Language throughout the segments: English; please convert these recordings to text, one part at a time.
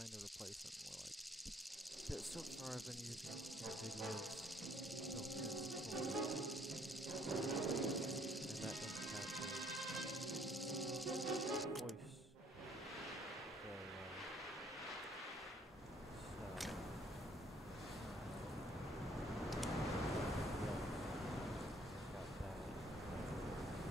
find a replacement like. So far I've been using NVIDIA's built-in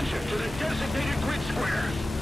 Attention to the designated grid square.